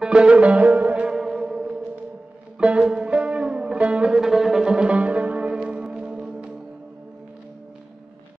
Thank you.